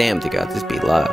Damn, nigga, this be love.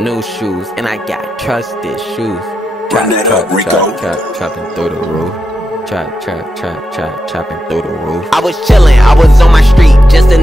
New shoes, and I got trusted shoes. Run that up, Rico. trap, trap, trapping through the roof. Trap, trap, trap, trap, trapping through the roof. I was chillin', I was on my street, just another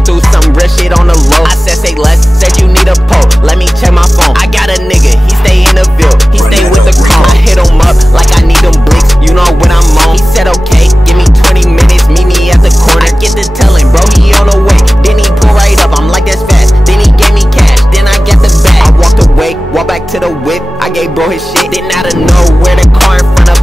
going through some real shit on the low. I said, say less, said you need a pole. Let me check my phone. I got a nigga, he stay in the ville, he stay with the chrome. I hit him up like I need them blicks, you know when I'm on. He said, okay, give me 20 minutes, meet me at the corner. I get to tellin', bro, he on the way. Then he pull right up, I'm like, that's fast. Then he gave me cash, then I get the bag. I walked away, walk back to the whip. I gave bro his shit. Then out of nowhere, the car in front of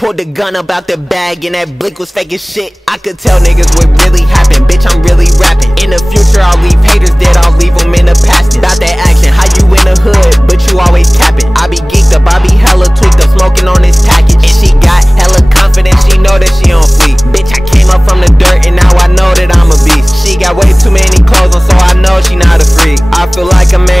Pulled the gun up out the bag, and that blick was fake as shit. I could tell niggas what really happened. Bitch, I'm really rapping. In the future, I'll leave haters dead, I'll leave them in the past. About that action, how you in the hood, but you always capping. I be geeked up, I be hella tweaked up, smoking on this package. And she got hella confidence, she know that she on fleek. Bitch, I came up from the dirt, and now I know that I'm a beast. She got way too many clothes on, so I know she not a freak. I feel like a made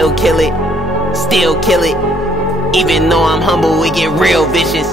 Still kill it, still kill it. Even though I'm humble, we get real vicious.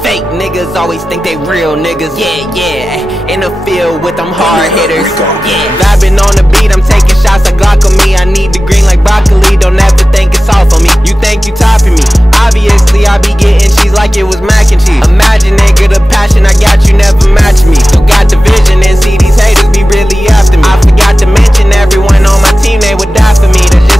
Fake niggas always think they real niggas. Yeah, yeah. In the field with them hard hitters. Yeah. Vibing on the beat, I'm taking shots like Glock on me. I need the green like broccoli. Don't ever think it's off on me. You think you topping me? Obviously, I be getting cheese like it was mac and cheese. Imagine nigga the passion I got, you never match me. So got the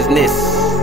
business.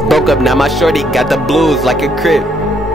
Broke up, now my shorty got the blues like a Crip.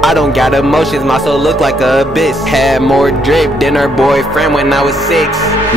I don't got emotions, my soul look like a abyss. Had more drip than her boyfriend when I was six.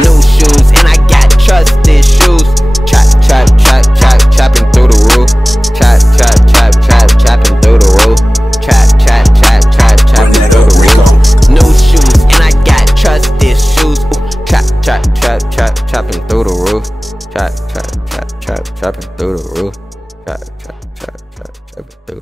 New shoes, and I got trusted shoes. Trap, trap, trap, trap, trapping through the roof. Trap, trap, trap, trap, trapping through the roof. Trap, trap, trap, trap, trapping through the roof. New shoes, and I got trusted shoes. Trap, trap, trap, trap, trapping through the roof. Trap, trap, trap, trap, trapping through the roof try, try, try, try, try, try,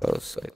try, try,